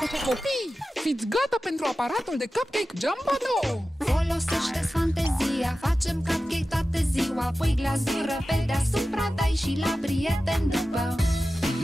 Copii, fiți gata pentru aparatul de cupcake Jumbo 2 Folosește-ți fantezia Facem cupcake toată ziua Pui glazură pe deasupra Dai și la prieten după.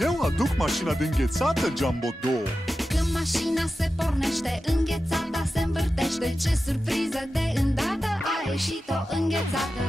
Eu aduc mașina de înghețată Jumbo 2 Când mașina se pornește Înghețata se învârtește Ce surpriză de îndată A ieșit-o înghețată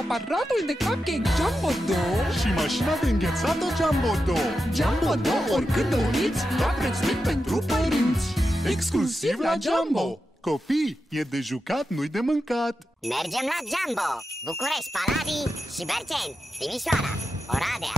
Aparatul de cupcake Jumbo 2 Și mașina de înghețată Jumbo 2 Jumbo 2, oricât doriți La prețuit pentru părinți. Exclusiv la Jumbo. Copii, e de jucat, nu-i de mâncat. Mergem la Jumbo, București, Palavii și Berceni, Timișoara, Oradea,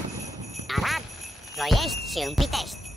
Arad, Ploiești și Împitești